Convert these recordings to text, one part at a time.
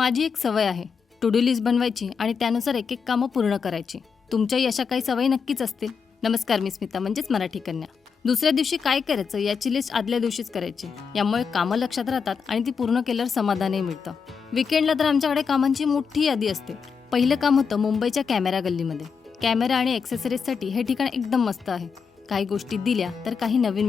माझी एक सवय आहे. टू डू लिस्ट बनवायची आणि त्यानुसार एक एक कामं पूर्ण करायची. तुमच्याही अशा काही सवयी नक्कीच असतील. नमस्कार मी स्मिता म्हणजेच मराठी कन्या. दुसऱ्या दिवशी काय करायचं याची लिस्ट आदल्या दिवशीच करायची. यामुळे कामं लक्षात राहतात आणि ती पूर्ण केल्यावर समाधानही मिळतं. विकेंडला तर आमच्याकडे कामांची मोठी यादी असते. पहिलं काम होतं मुंबईच्या कॅमेरा गल्लीमध्ये. कॅमेरा आणि ॲक्सेसरीजसाठी हे ठिकाण एकदम मस्त आहे. काही गोष्टी दिल्या तर काही नवीन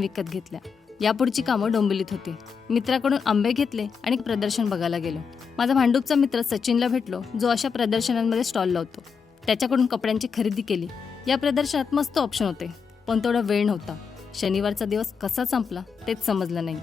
विकत घेतल्या. यापुढची कामं डोंबिलीत होती. मित्राकडून आंबे घेतले आणि प्रदर्शन बघायला गेलो. माझा भांडूपचा मित्र सचिनला भेटलो जो अशा प्रदर्शनांमध्ये स्टॉल लावतो त्याच्याकडून कपड्यांची खरेदी केली. या प्रदर्शनात मस्त ऑप्शन होते पण थोडा वेळ नव्हता. शनिवारचा दिवस कसा संपला तेच समजलं नाही.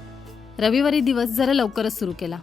रविवारी दिवस जरा लवकरच सुरू केला.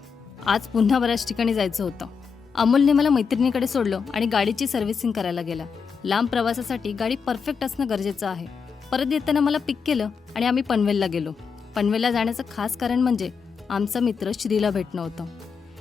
आज पुन्हा बऱ्याच ठिकाणी जायचं होतं. अमोलने मला मैत्रिणीकडे सोडलं आणि गाडीची सर्व्हिसिंग करायला गेला. लांब प्रवासासाठी गाडी परफेक्ट असणं गरजेचं आहे. परत येताना मला पिक केलं आणि आम्ही पनवेलला गेलो. पनवेलला जाण्याचं खास कारण म्हणजे आमचा मित्र श्रीला भेटणं होतं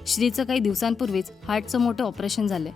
श्रीचं काही दिवसांपूर्वीच हार्टचं मोठं ऑपरेशन झालं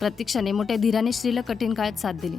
प्रतीक्षाने मोठ्या धीराने श्रीला कठीण काळात साथ दिली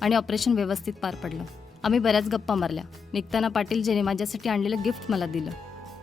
आणि ऑपरेशन व्यवस्थित पार पडलं. आम्ही बऱ्याच गप्पा मारल्या. निघताना पाटीलजीने माझ्यासाठी आणलेलं गिफ्ट मला दिलं.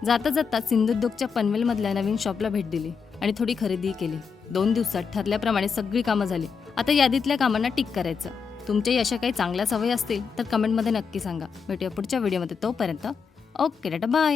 जाता जाता सिंधुदुर्गच्या पनवेलमधल्या नवीन शॉपला भेट दिली आणि थोडी खरेदी केली. दोन दिवसात ठरल्याप्रमाणे सगळी कामं झाली. आता यादीतल्या कामांना टिक करायचं. तुमच्याही अशा काही चांगल्या सवयी असतील तर कमेंटमध्ये नक्की सांगा. भेटूया पुढच्या व्हिडिओमध्ये. तोपर्यंत ഓക്കെ ഡേട്ടാ ബൈ.